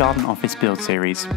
Garden Office build series.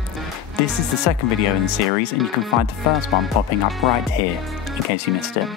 This is the second video in the series and you can find the first one popping up right here, in case you missed it.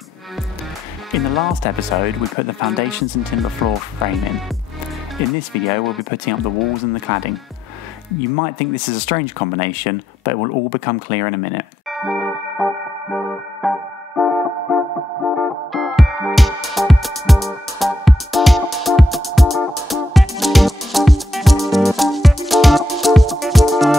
In the last episode we put the foundations and timber floor frame in. In this video we'll be putting up the walls and the cladding. You might think this is a strange combination, but it will all become clear in a minute.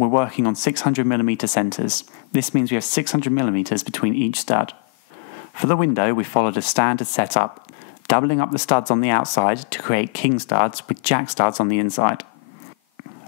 We're working on 600mm centres. This means we have 600mm between each stud. For the window, we followed a standard setup, doubling up the studs on the outside to create king studs with jack studs on the inside.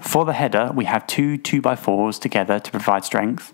For the header, we have two 2x4s together to provide strength.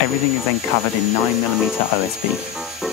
Everything is then covered in 9mm OSB.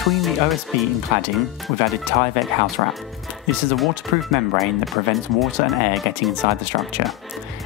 Between the OSB and cladding, we've added Tyvek house wrap. This is a waterproof membrane that prevents water and air getting inside the structure.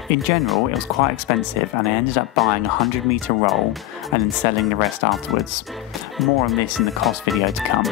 In general, it was quite expensive and I ended up buying a 100 metre roll and then selling the rest afterwards. More on this in the cost video to come.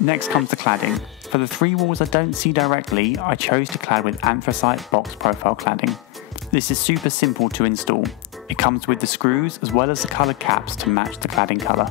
Next comes the cladding. For the three walls I don't see directly, I chose to clad with anthracite box profile cladding. This is super simple to install. It comes with the screws as well as the coloured caps to match the cladding colour.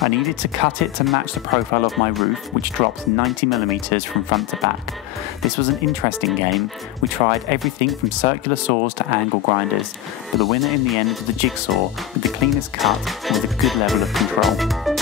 I needed to cut it to match the profile of my roof which drops 90mm from front to back. This was an interesting game. We tried everything from circular saws to angle grinders, but the winner in the end was the jigsaw with the cleanest cut and with a good level of control.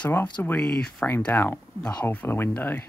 So after we framed out the hole for the window,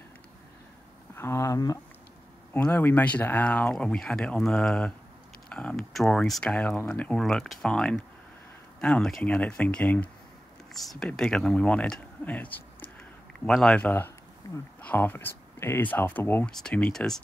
um, although we measured it out and we had it on the um, drawing scale and it all looked fine, now I'm looking at it thinking it's a bit bigger than we wanted. It's well over half, it's, it is half the wall, it's two meters,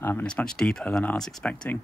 um, and it's much deeper than I was expecting.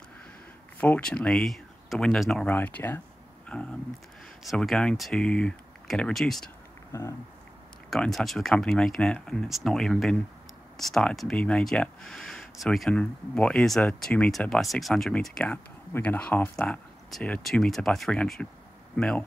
Fortunately, the window's not arrived yet, um, so we're going to get it reduced. Um, got in touch with the company making it, and it's not even been started to be made yet. So we can, what is a two meter by 600 meter gap, we're going to half that to a two meter by 300 mil,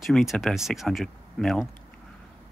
two meter by 600 mil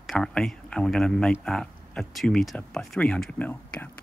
currently, and we're going to make that a two meter by 300 mil gap.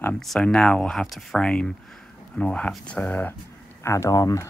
Um, so now we'll have to frame and we'll have to add on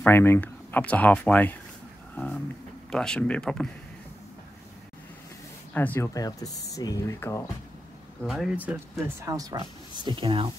framing up to halfway, um, but that shouldn't be a problem as you'll be able to see, we've got loads of this house wrap sticking out.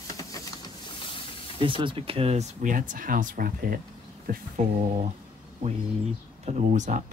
This was because we had to house wrap it before we put the walls up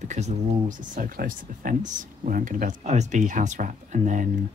because the walls are so close to the fence. We weren't going to be able to OSB house wrap and then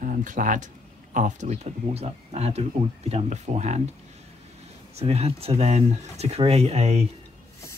um, clad after we put the walls up. That had to all be done beforehand. So we had to then, to create a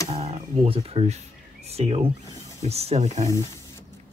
uh, waterproof seal with silicone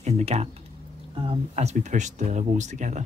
in the gap um, as we push the walls together.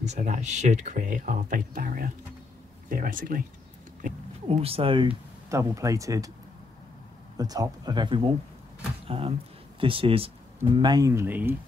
And so that should create our vapor barrier, theoretically. Also double plated the top of every wall. Um, this is mainly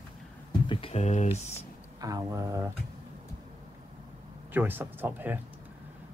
because our joists up the top here.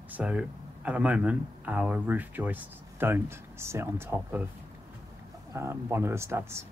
So at the moment, our roof joists don't sit on top of um, one of the studs.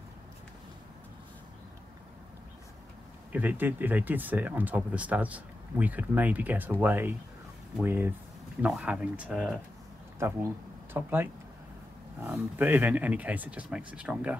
If it did, if they did sit on top of the studs, we could maybe get away with not having to double top plate. Um, but if in any case, it just makes it stronger.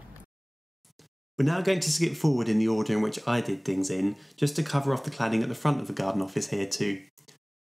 We're now going to skip forward in the order in which I did things in, just to cover off the cladding at the front of the garden office here too.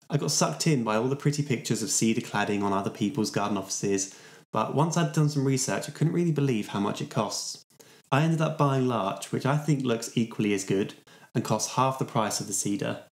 I got sucked in by all the pretty pictures of cedar cladding on other people's garden offices, but once I'd done some research, I couldn't really believe how much it costs. I ended up buying larch, which I think looks equally as good and costs half the price of the cedar,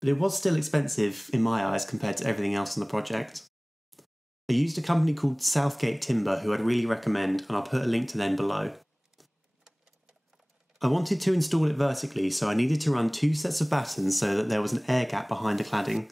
but it was still expensive in my eyes compared to everything else on the project. I used a company called Southgate Timber who I'd really recommend, and I'll put a link to them below. I wanted to install it vertically, so I needed to run two sets of battens so that there was an air gap behind the cladding.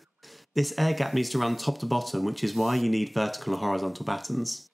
This air gap needs to run top to bottom, which is why you need vertical and horizontal battens.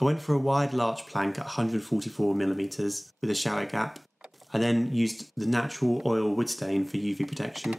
I went for a wide larch plank at 144mm with a shallow gap. I then used the natural oil wood stain for UV protection.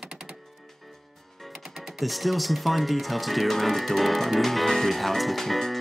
There's still some fine detail to do around the door, but I'm really happy with how it's looking.